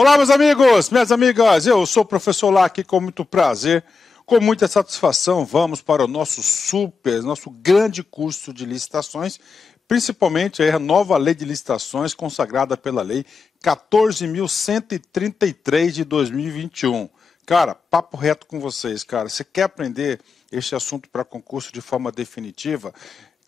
Olá, meus amigos, minhas amigas, eu sou o professor lá aqui com muito prazer, com muita satisfação, vamos para o nosso super, nosso grande curso de licitações, principalmente a nova lei de licitações consagrada pela lei 14.133 de 2021. Cara, papo reto com vocês, cara. Você quer aprender este assunto para concurso de forma definitiva?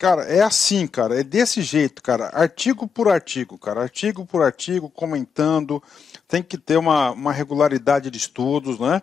Cara, é assim, cara, é desse jeito, cara, artigo por artigo, cara, artigo por artigo, comentando, tem que ter uma, uma regularidade de estudos, né?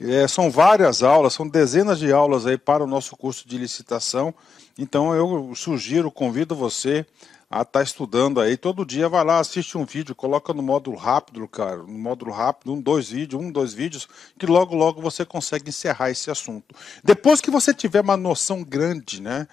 É, são várias aulas, são dezenas de aulas aí para o nosso curso de licitação, então eu sugiro, convido você a estar tá estudando aí, todo dia vai lá, assiste um vídeo, coloca no módulo rápido, cara, no módulo rápido, um, dois vídeos, um, dois vídeos, que logo, logo você consegue encerrar esse assunto. Depois que você tiver uma noção grande, né,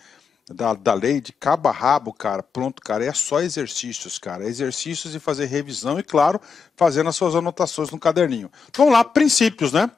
da, da lei de cabo a rabo, cara, pronto, cara, é só exercícios, cara, exercícios e fazer revisão e, claro, fazendo as suas anotações no caderninho. Então, lá, princípios, né?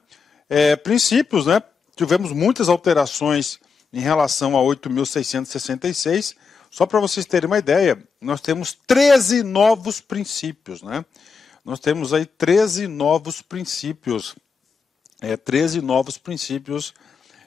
É, princípios, né? Tivemos muitas alterações em relação a 8.666. Só para vocês terem uma ideia, nós temos 13 novos princípios, né? Nós temos aí 13 novos princípios, é, 13 novos princípios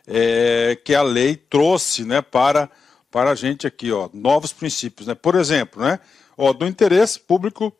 é, que a lei trouxe, né, para para a gente aqui, ó, novos princípios, né? Por exemplo, né, ó, do interesse público,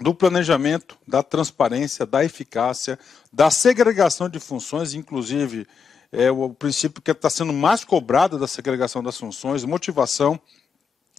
do planejamento, da transparência, da eficácia, da segregação de funções, inclusive é o princípio que está sendo mais cobrado da segregação das funções, motivação,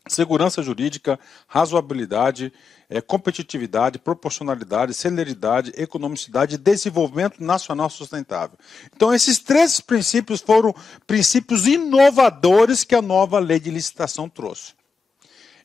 segurança jurídica, razoabilidade, é, competitividade, proporcionalidade, celeridade, economicidade e desenvolvimento nacional sustentável. Então, esses três princípios foram princípios inovadores que a nova lei de licitação trouxe.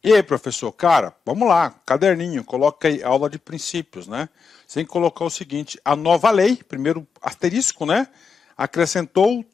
E aí, professor, cara, vamos lá, caderninho, coloca aí aula de princípios, né? Que colocar o seguinte: a nova lei, primeiro asterisco, né? Acrescentou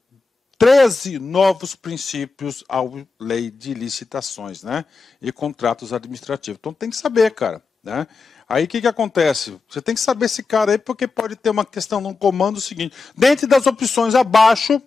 13 novos princípios à lei de licitações né, e contratos administrativos. Então tem que saber, cara. Né? Aí o que, que acontece? Você tem que saber esse cara aí, porque pode ter uma questão num comando seguinte. Dentro das opções abaixo,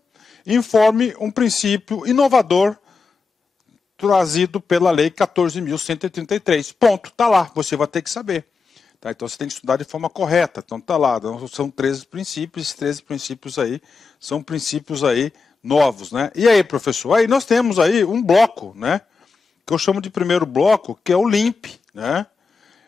informe um princípio inovador trazido pela lei 14.133. Ponto, tá lá, você vai ter que saber. Tá? Então você tem que estudar de forma correta. Então tá lá, então, são 13 princípios, esses 13 princípios aí são princípios aí novos, né? E aí, professor? Aí nós temos aí um bloco, né? Que eu chamo de primeiro bloco, que é o LIMP, né?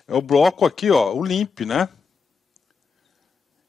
É o bloco aqui, ó, o LIMP, né?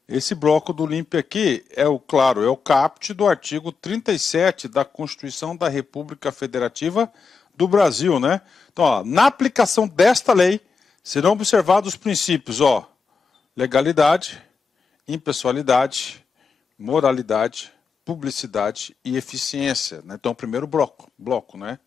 Esse bloco do LIMP aqui é o, claro, é o caput do artigo 37 da Constituição da República Federativa do Brasil, né? Então, ó, na aplicação desta lei, serão observados os princípios, ó, legalidade, impessoalidade, moralidade, publicidade e eficiência. Né? Então, o primeiro bloco, bloco, né?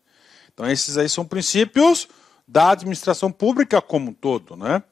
Então, esses aí são princípios da administração pública como um todo, né?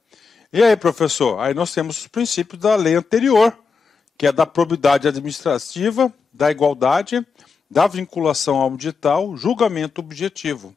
E aí, professor? Aí nós temos os princípios da lei anterior, que é da probidade administrativa, da igualdade, da vinculação ao digital, julgamento objetivo.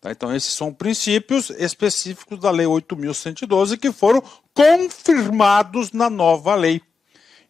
Tá? Então, esses são princípios específicos da Lei 8.112 que foram confirmados na nova lei.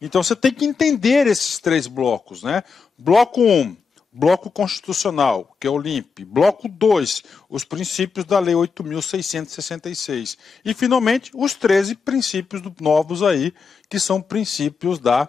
Então você tem que entender esses três blocos, né? Bloco 1, um, bloco constitucional, que é o LIMP. Bloco 2, os princípios da Lei 8.666. E, finalmente, os 13 princípios novos aí, que são princípios da,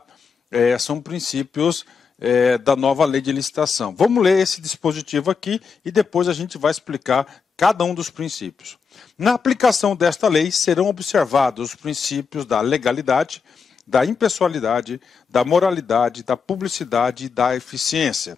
é, são princípios é, da nova lei de licitação. Vamos ler esse dispositivo aqui e depois a gente vai explicar cada um dos princípios. Na aplicação desta lei serão observados os princípios da legalidade, da impessoalidade, da moralidade, da publicidade e da eficiência,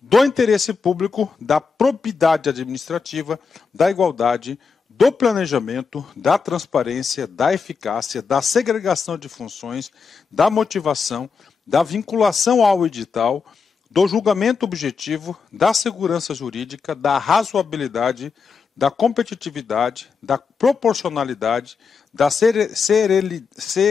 do interesse público, da probidade administrativa, da igualdade, do planejamento, da transparência, da eficácia, da segregação de funções, da motivação, da vinculação ao edital, do julgamento objetivo, da segurança jurídica, da razoabilidade, da competitividade, da proporcionalidade, da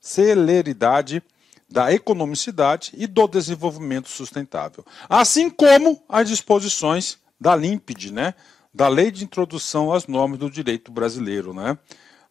celeridade, da economicidade e do desenvolvimento sustentável, assim como as disposições da LIMPD, né, da Lei de Introdução às Normas do Direito Brasileiro, né,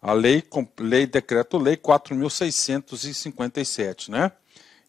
a lei, lei decreto-lei 4.657, né?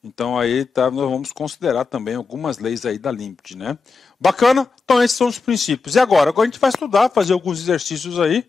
Então aí tá, nós vamos considerar também algumas leis aí da LIMPD, né? Bacana? Então esses são os princípios. E agora? Agora a gente vai estudar, fazer alguns exercícios aí,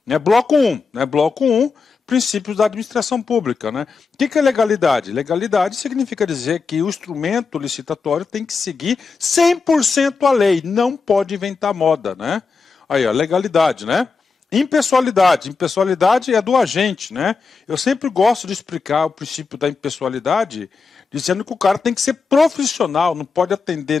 né? Bloco 1, né? Bloco 1, princípios da administração pública. Né? O que é legalidade? Legalidade significa dizer que o instrumento licitatório tem que seguir 100% a lei, não pode inventar moda. Né? Aí, a legalidade, né? Impessoalidade. Impessoalidade é do agente, né? Eu sempre gosto de explicar o princípio da impessoalidade dizendo que o cara tem que ser profissional, não pode atender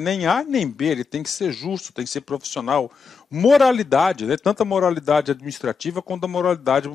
nem A nem B, ele tem que ser justo, tem que ser profissional. Moralidade, né? tanto a moralidade administrativa quanto a moralidade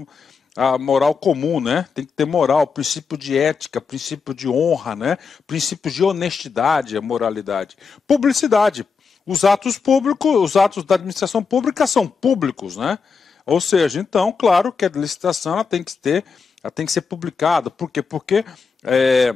a moral comum, né? Tem que ter moral, princípio de ética, princípio de honra, né? Princípio de honestidade, a moralidade. Publicidade. Os atos públicos, os atos da administração pública são públicos, né? Ou seja, então, claro que a licitação ela tem que ter, ela tem que ser publicada. Por quê? Porque é,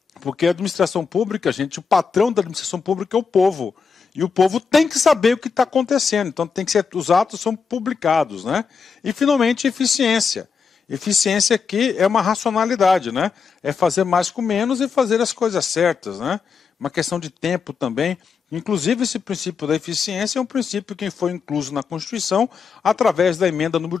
porque a administração pública, gente, o patrão da administração pública é o povo. E o povo tem que saber o que está acontecendo. Então tem que ser, os atos são publicados, né? E finalmente eficiência. Eficiência aqui é uma racionalidade, né? É fazer mais com menos e fazer as coisas certas, né? Uma questão de tempo também. Inclusive, esse princípio da eficiência é um princípio que foi incluso na Constituição através da emenda número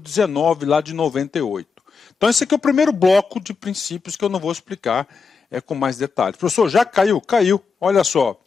19, lá de 98. Então, esse aqui é o primeiro bloco de princípios que eu não vou explicar é com mais detalhes. Professor, já caiu? Caiu. Olha só.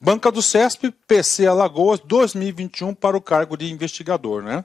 Banca do CESP, PC Alagoas, 2021 para o cargo de investigador, né?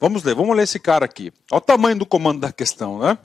Vamos ler, vamos ler esse cara aqui. Olha o tamanho do comando da questão, né?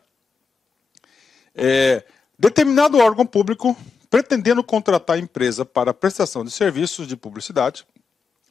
É, determinado órgão público, pretendendo contratar empresa para prestação de serviços de publicidade,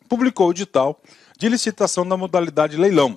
publicou o edital de licitação da modalidade leilão,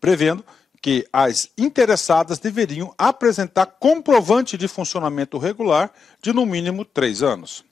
prevendo que as interessadas deveriam apresentar comprovante de funcionamento regular de no mínimo três anos.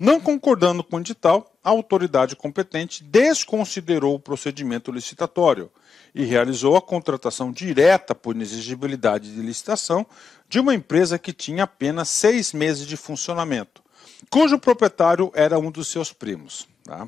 Não concordando com o edital, a autoridade competente desconsiderou o procedimento licitatório e realizou a contratação direta por inexigibilidade de licitação de uma empresa que tinha apenas seis meses de funcionamento, cujo proprietário era um dos seus primos. Tá?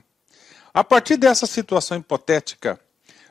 A partir dessa situação hipotética,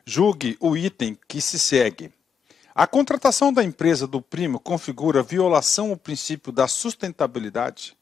Julgue o item que se segue. A contratação da empresa do primo configura violação ao princípio da sustentabilidade,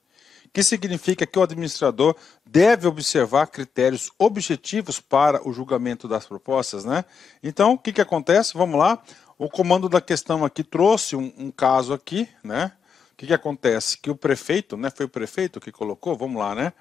que significa que o administrador deve observar critérios objetivos para o julgamento das propostas, né? Então, o que, que acontece? Vamos lá. O comando da questão aqui trouxe um, um caso aqui, né? O que, que acontece? Que o prefeito, né? Foi o prefeito que colocou, vamos lá, né?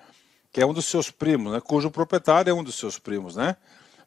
Que é um dos seus primos, né? Cujo proprietário é um dos seus primos, né?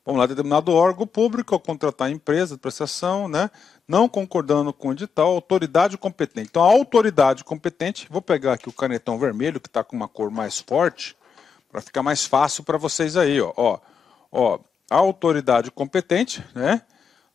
vamos lá, determinado órgão público ao contratar a empresa de prestação, né, não concordando com o edital, autoridade competente. Então, a autoridade competente, vou pegar aqui o canetão vermelho, que está com uma cor mais forte, para ficar mais fácil para vocês aí, ó, ó, ó. A autoridade competente, né,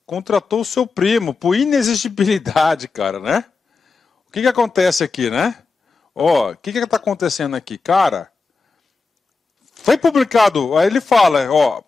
contratou o seu primo por inexigibilidade, cara, né? O que que acontece aqui, né? Ó, o que que está acontecendo aqui? Cara, foi publicado, aí ele fala, ó,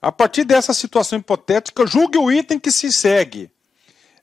a partir dessa situação hipotética, julgue o item que se segue.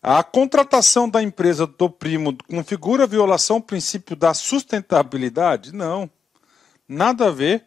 A contratação da empresa do primo configura violação ao princípio da sustentabilidade? Não. Nada a ver.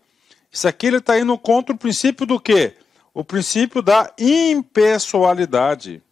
Isso aqui ele está indo contra o princípio do quê? O princípio da impessoalidade.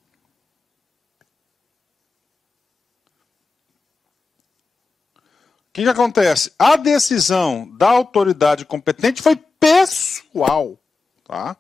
O que, que acontece? A decisão da autoridade competente foi pessoal. Tá?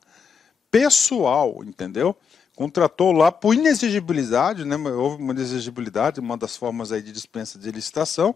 pessoal, entendeu? Contratou lá por inexigibilidade, né? houve uma inexigibilidade, uma das formas aí de dispensa de licitação,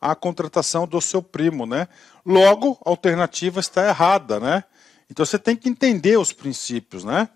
a contratação do seu primo, né? Logo, a alternativa está errada, né? Então você tem que entender os princípios, né?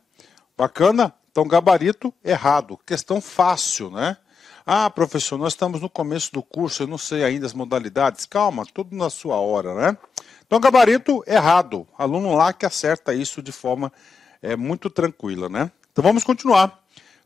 Bacana? Então, gabarito errado. Questão fácil, né? Ah, professor, nós estamos no começo do curso, eu não sei ainda as modalidades. Calma, tudo na sua hora, né? Então, gabarito errado. Aluno lá que acerta isso de forma é muito tranquila, né? Então vamos continuar.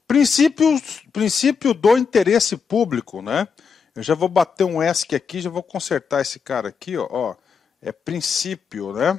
Princípios, princípio do interesse público, né? Eu já vou bater um ESC aqui, já vou consertar esse cara aqui, ó. ó é princípio, né?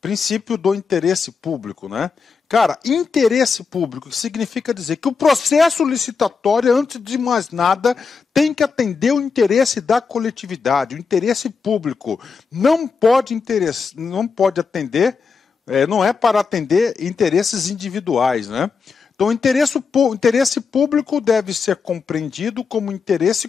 Princípio do interesse público, né? Cara, interesse público significa dizer que o processo licitatório, antes de mais nada, tem que atender o interesse da coletividade, o interesse público. Não pode, interesse, não pode atender é, não é para atender interesses individuais. Né? Então, interesse, interesse público deve ser compreendido como interesse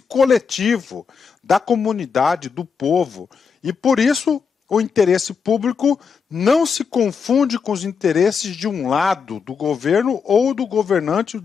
coletivo da comunidade, do povo. E por isso, o interesse público não se confunde com os interesses de um lado, do governo ou do governante,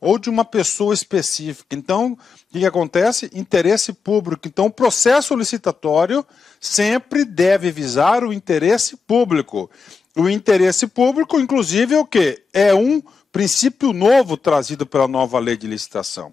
ou de uma pessoa específica. Então, o que acontece? Interesse público. Então, o processo licitatório sempre deve visar o interesse público. O interesse público, inclusive, é o quê? É um princípio novo trazido pela nova lei de licitação.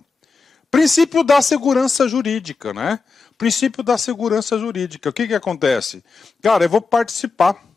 Princípio da segurança jurídica, né? Princípio da segurança jurídica. O que, que acontece? Cara, eu vou participar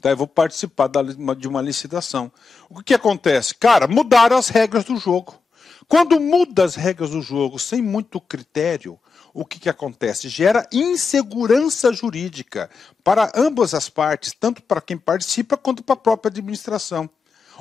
Tá? Eu vou participar da, de uma licitação. O que acontece? Cara, mudaram as regras do jogo. Quando muda as regras do jogo sem muito critério, o que, que acontece? Gera insegurança jurídica para ambas as partes, tanto para quem participa quanto para a própria administração.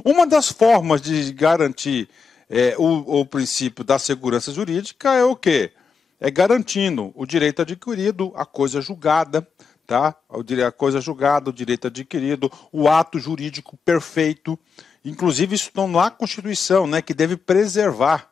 Uma das formas de garantir é, o, o princípio da segurança jurídica é o quê? É garantindo o direito adquirido, a coisa julgada, tá? A coisa julgada, o direito adquirido, o ato jurídico perfeito. Inclusive, isso está na Constituição, né, que deve preservar.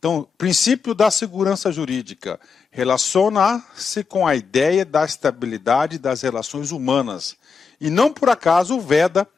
Então, princípio da segurança jurídica relaciona-se com a ideia da estabilidade das relações humanas e não por acaso veda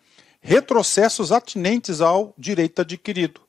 retrocessos atinentes ao direito adquirido,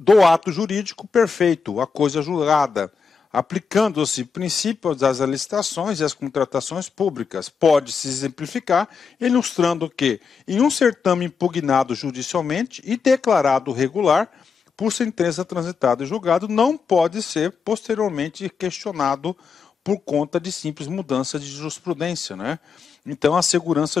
do ato jurídico perfeito, a coisa julgada, aplicando-se princípios das licitações e as contratações públicas. Pode-se exemplificar ilustrando que, em um certame impugnado judicialmente e declarado regular, por sentença transitada e julgado, não pode ser posteriormente questionado por conta de simples mudança de jurisprudência, né? Então, a segurança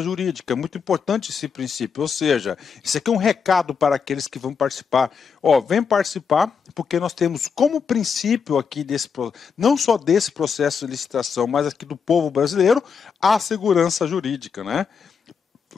jurídica é muito importante esse princípio. Ou seja, isso aqui é um recado para aqueles que vão participar. Ó, vem participar, porque nós temos como princípio aqui desse não só desse processo de licitação, mas aqui do povo brasileiro, a segurança jurídica, né?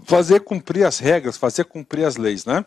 Fazer cumprir as regras, fazer cumprir as leis, né?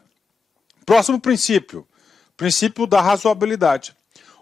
Próximo princípio, princípio da razoabilidade.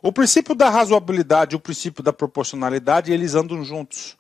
O princípio da razoabilidade e o princípio da proporcionalidade, eles andam juntos.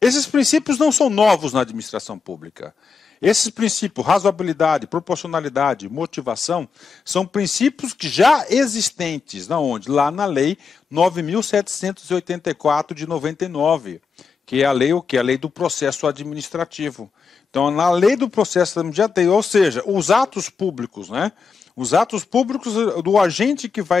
Esses princípios não são novos na administração pública. Esses princípios, razoabilidade, proporcionalidade, motivação, são princípios que já existentes, na onde? Lá na lei 9784 de 99, que é a lei o que? A lei do processo administrativo. Então, na lei do processo administrativo, ou seja, os atos públicos, né? Os atos públicos, do agente que vai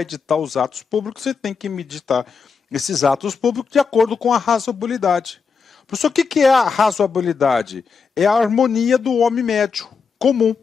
editar os atos públicos, você tem que meditar esses atos públicos de acordo com a razoabilidade. Professor, o que é a razoabilidade? É a harmonia do homem médio, comum.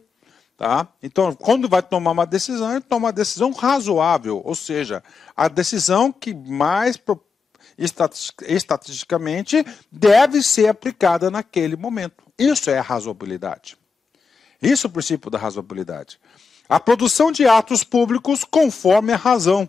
Tá? Então, quando vai tomar uma decisão, ele toma uma decisão razoável, ou seja, a decisão que mais estatisticamente deve ser aplicada naquele momento. Isso é a razoabilidade. Isso é o princípio da razoabilidade. A produção de atos públicos conforme a razão,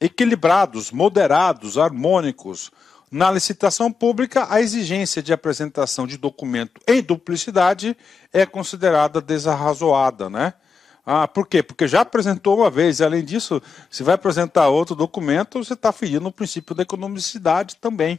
equilibrados, moderados, harmônicos, na licitação pública, a exigência de apresentação de documento em duplicidade é considerada desarrazoada, né? Ah, por quê? Porque já apresentou uma vez, e além disso, se vai apresentar outro documento, você está ferindo o princípio da economicidade também.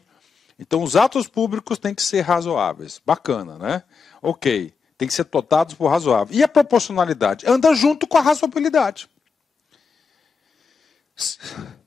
Então, os atos públicos têm que ser razoáveis. Bacana, né? Ok. Tem que ser totados por razoável. E a proporcionalidade? Anda junto com a razoabilidade.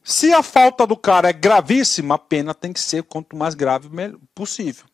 Se a falta do cara é gravíssima, a pena tem que ser quanto mais grave possível.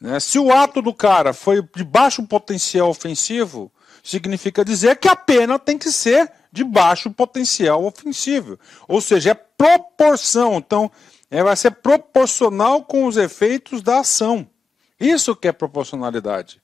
Né? Se o ato do cara foi de baixo potencial ofensivo, significa dizer que a pena tem que ser de baixo potencial ofensivo. Ou seja, é proporção. Então, é, vai ser proporcional com os efeitos da ação. Isso que é proporcionalidade.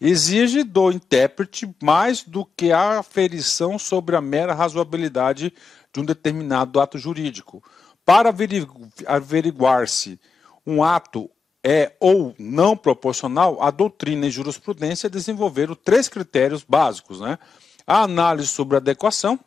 Exige do intérprete mais do que a aferição sobre a mera razoabilidade de um determinado ato jurídico. Para averiguar-se um ato é ou não proporcional, a doutrina e jurisprudência desenvolveram três critérios básicos: né? a análise sobre a adequação,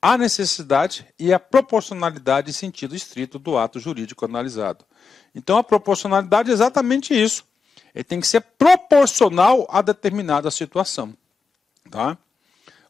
a necessidade e a proporcionalidade em sentido estrito do ato jurídico analisado. Então, a proporcionalidade é exatamente isso. Ele tem que ser proporcional a determinada situação. Tá?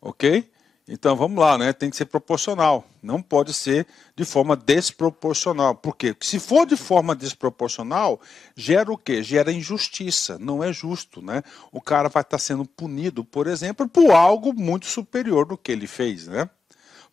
Ok? Então vamos lá, né? Tem que ser proporcional. Não pode ser de forma desproporcional. Por quê? Porque se for de forma desproporcional, gera o quê? Gera injustiça. Não é justo, né? O cara vai estar sendo punido, por exemplo, por algo muito superior do que ele fez, né?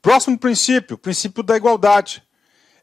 Próximo princípio, princípio da igualdade.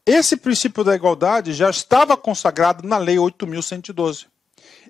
Esse princípio da igualdade já estava consagrado na Lei 8.112.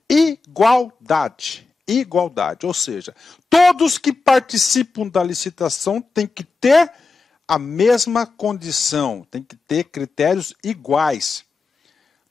Igualdade igualdade. Ou seja, todos que participam da licitação têm que ter a mesma condição, tem que ter critérios iguais.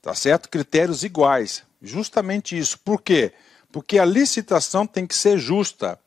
Tá certo? Critérios iguais. Justamente isso. Por quê? Porque a licitação tem que ser justa.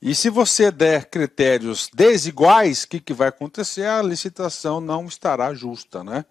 E se você der critérios desiguais, o que, que vai acontecer? A licitação não estará justa, né?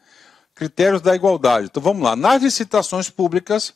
Critérios da igualdade. Então vamos lá. Nas licitações públicas,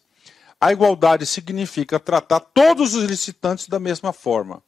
a igualdade significa tratar todos os licitantes da mesma forma,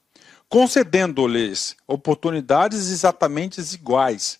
concedendo-lhes oportunidades exatamente iguais.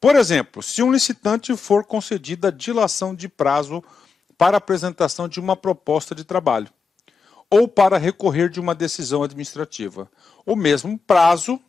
Por exemplo, se um licitante for concedida dilação de prazo para apresentação de uma proposta de trabalho, ou para recorrer de uma decisão administrativa. O mesmo prazo,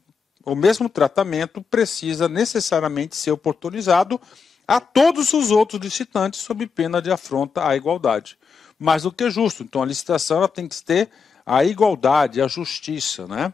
o mesmo tratamento precisa necessariamente ser oportunizado a todos os outros licitantes sob pena de afronta à igualdade. Mais do que justo. Então a licitação ela tem que ter a igualdade, a justiça, né?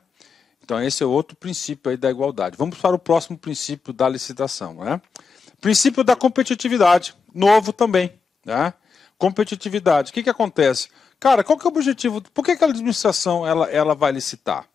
Então esse é outro princípio aí da igualdade. Vamos para o próximo princípio da licitação, né? Princípio da competitividade, novo também, né? Competitividade. O que, que acontece? Cara, qual que é o objetivo? Por que, que a administração ela, ela vai licitar?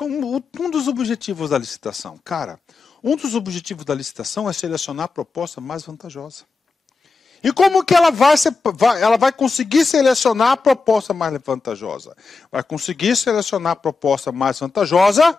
Um dos objetivos da licitação, cara, um dos objetivos da licitação é selecionar a proposta mais vantajosa. E como que ela vai, ela vai conseguir selecionar a proposta mais vantajosa? Vai conseguir selecionar a proposta mais vantajosa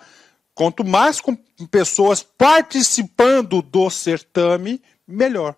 quanto mais com pessoas participando do certame, melhor.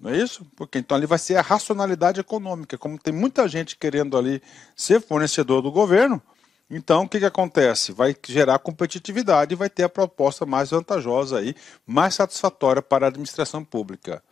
Não é isso? Porque então ali vai ser a racionalidade econômica. Como tem muita gente querendo ali ser fornecedor do governo, então o que, que acontece? Vai gerar competitividade e vai ter a proposta mais vantajosa aí, mais satisfatória para a administração pública.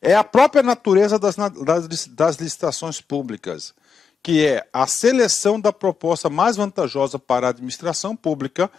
É a própria natureza das, das, das licitações públicas, que é a seleção da proposta mais vantajosa para a administração pública.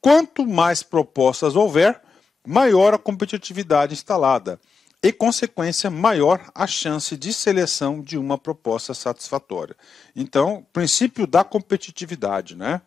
Quanto mais propostas houver, maior a competitividade instalada e, consequência, maior a chance de seleção de uma proposta satisfatória. Então, princípio da competitividade, né?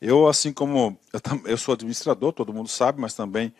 Eu, assim como eu, eu sou administrador, todo mundo sabe, mas também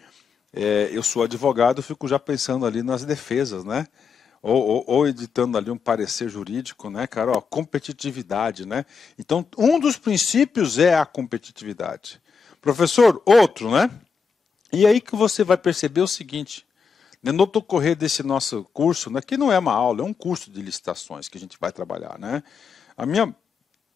é, eu sou advogado, fico já pensando ali nas defesas, né? Ou, ou, ou, editando ali um parecer jurídico, né, cara? Ó, competitividade, né? Então, um dos princípios é a competitividade. Professor, outro, né? E aí que você vai perceber o seguinte: no decorrer desse nosso curso, né, que não é uma aula, é um curso de licitações que a gente vai trabalhar. Né? A minha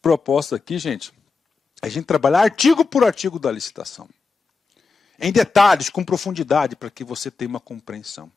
proposta aqui, gente, é a gente trabalhar artigo por artigo da licitação. Em detalhes, com profundidade, para que você tenha uma compreensão.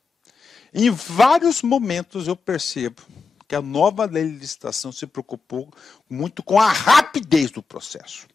Em vários momentos eu percebo que a nova lei de licitação se preocupou muito com a rapidez do processo.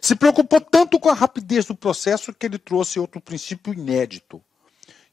Se preocupou tanto com a rapidez do processo que ele trouxe outro princípio inédito,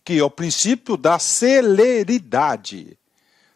que é o princípio da celeridade.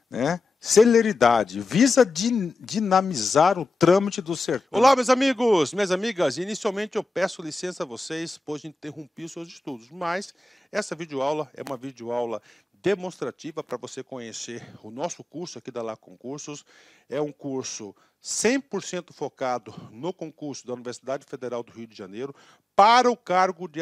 Né? Celeridade visa dinamizar o trâmite do sertão. Olá, meus amigos, minhas amigas. Inicialmente eu peço licença a vocês, pois interrompi os seus estudos, mas essa videoaula é uma videoaula demonstrativa para você conhecer o nosso curso aqui da Lá Concursos. É um curso 100% focado no concurso da Universidade Federal do Rio de Janeiro para o cargo de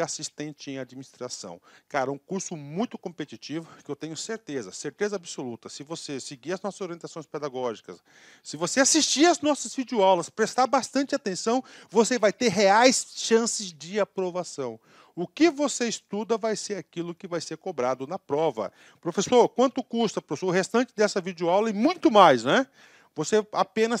assistente em administração. Cara, um curso muito competitivo que eu tenho certeza, certeza absoluta, se você seguir as nossas orientações pedagógicas, se você assistir as nossas videoaulas, prestar bastante atenção, você vai ter reais chances de aprovação. O que você estuda vai ser aquilo que vai ser cobrado na prova. Professor, quanto custa, professor, o restante dessa videoaula e muito mais, né? Você apenas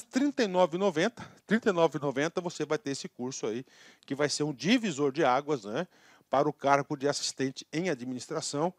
R$ 39,90, R$ 39,90 você vai ter esse curso aí, que vai ser um divisor de águas, né? Para o cargo de assistente em administração,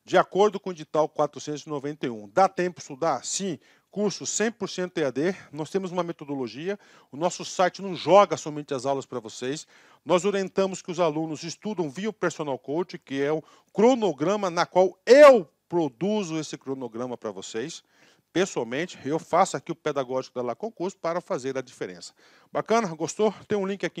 de acordo com o edital 491. Dá tempo estudar? Sim curso 100% EAD, nós temos uma metodologia, o nosso site não joga somente as aulas para vocês, nós orientamos que os alunos estudam via o Personal Coach, que é o cronograma na qual eu produzo esse cronograma para vocês, pessoalmente, eu faço aqui o pedagógico da La Concurso para fazer a diferença. Bacana? Gostou? Tem um link aqui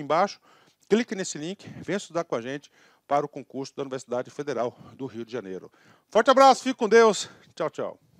embaixo, clique nesse link, venha estudar com a gente para o concurso da Universidade Federal do Rio de Janeiro. Forte abraço, fique com Deus, tchau, tchau.